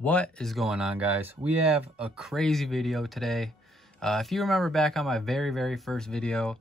What is going on guys? We have a crazy video today. Uh, if you remember back on my very, very first video,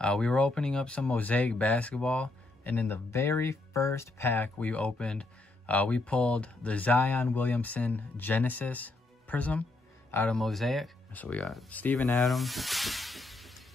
uh, we were opening up some Mosaic basketball and in the very first pack we opened, uh, we pulled the Zion Williamson Genesis Prism out of Mosaic. So we got Steven Adams,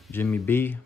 Jimmy B,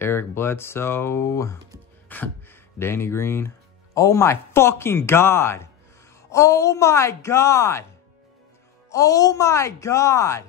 Eric Bledsoe, Danny Green. Oh my fucking God. Oh my God. Oh my God.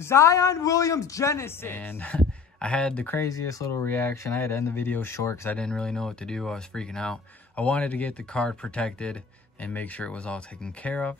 Zion Williams Genesis. And I had the craziest little reaction. I had to end the video short because I didn't really know what to do. I was freaking out. I wanted to get the card protected and make sure it was all taken care of.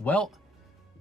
Well,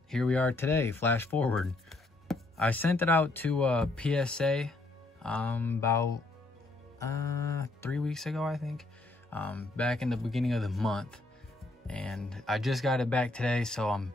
here we are today. Flash forward. I sent it out to uh, PSA um, about uh, three weeks ago, I think, um, back in the beginning of the month. And I just got it back today, so I'm,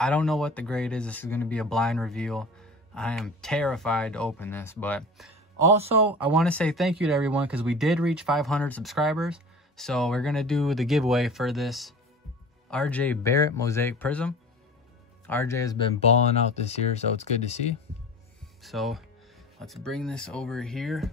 I don't know what the grade is. This is going to be a blind reveal. I am terrified to open this, but also I want to say thank you to everyone because we did reach 500 subscribers. So we're going to do the giveaway for this RJ Barrett Mosaic Prism. RJ has been balling out this year, so it's good to see. So let's bring this over here.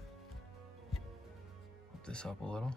This up a little.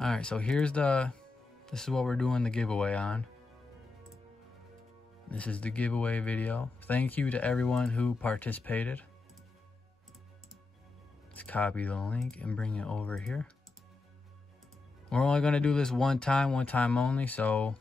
All right, so here's the, this is what we're doing the giveaway on. This is the giveaway video. Thank you to everyone who participated. Let's copy the link and bring it over here. We're only to do this one time, one time only, so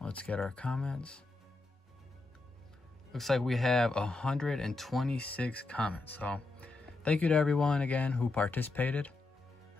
let's get our comments. Looks like we have 126 comments. So thank you to everyone again who participated.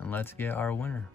And let's get our winner.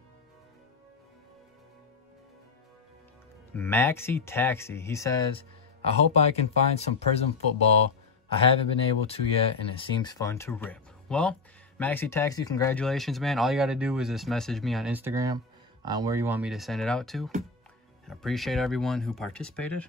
Maxi Taxi. He says, I hope I can find some Prism football. I haven't been able to yet, and it seems fun to rip. Well, Maxi Taxi, congratulations, man. All you got to do is just message me on Instagram on where you want me to send it out to. And appreciate everyone who participated.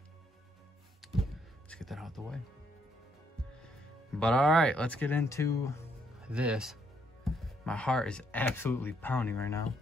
Let's get that out the way. But all right, let's get into this. My heart is absolutely pounding right now.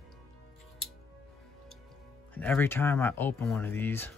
And every time I open one of these,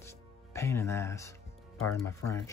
it's pain in the ass. Pardon my French.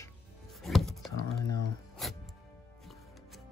So I don't really know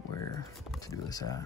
where to do this at.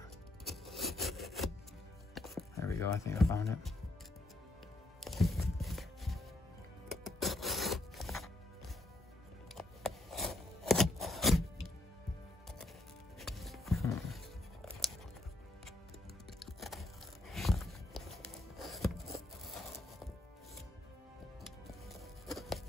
There we go, I think I found it.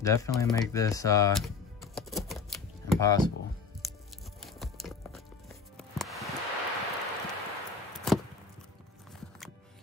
Definitely make this uh, impossible.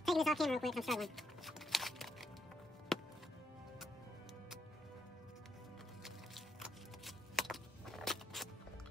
Taking this off camera real quick, I'm struggling.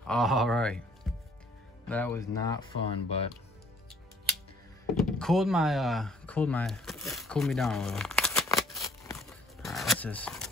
All right. That was not fun, but cooled my uh cooled my cooled me down a little. All right, let's just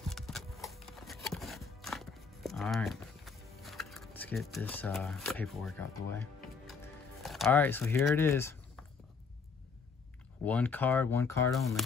all right, let's get this uh, paperwork out the way. All right, so here it is. One card, one card only.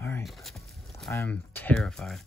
All right, I am terrified.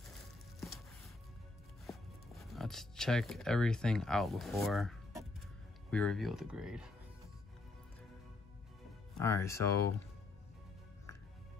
Let's check everything out before we reveal the grade. All right, so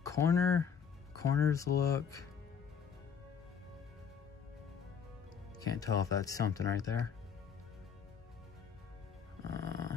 corner, corners look. Can't tell if that's something right there. Uh,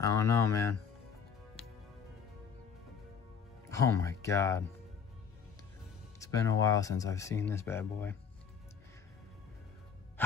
I don't know, man. Oh my God. It's been a while since I've seen this bad boy.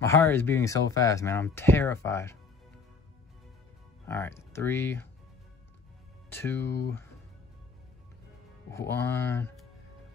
My heart is beating so fast, man. I'm terrified. All right, three, two, one.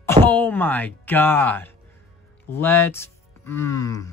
Oh my God. Let's, mm,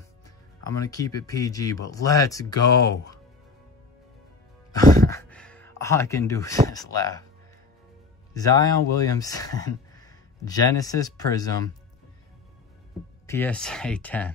I'm going to keep it PG, but let's go. All I can do is just laugh. Zion Williamson, Genesis Prism, PSA 10.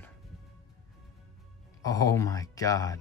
Oh my God.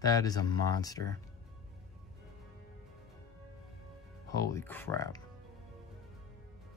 That is a monster. Holy crap.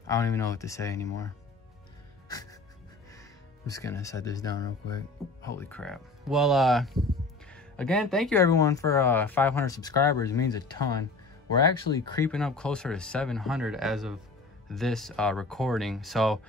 I don't even know what to say anymore. I'm just gonna set this down real quick. Holy crap. Well, uh, again, thank you everyone for uh, 500 subscribers. It means a ton. We're actually creeping up closer to 700 as of this uh, recording. So,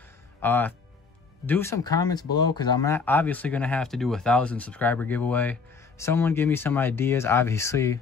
uh, do some comments below because I'm not obviously going to have to do a thousand subscriber giveaway. Someone give me some ideas. Obviously,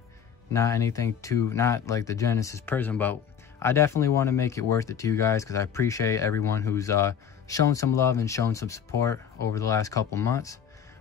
not anything too, not like the Genesis Prism, but I definitely want to make it worth it to you guys because I appreciate everyone who's uh, shown some love and shown some support over the last couple months.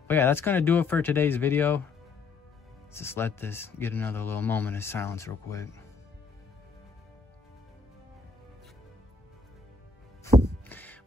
But yeah, that's going to do it for today's video. Let's just let this get another little moment of silence real quick.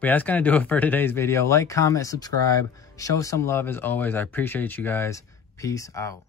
But that's going to do it for today's video. Like, comment, subscribe. Show some love as always. I appreciate you guys. Peace out.